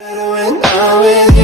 Better when I'm with you.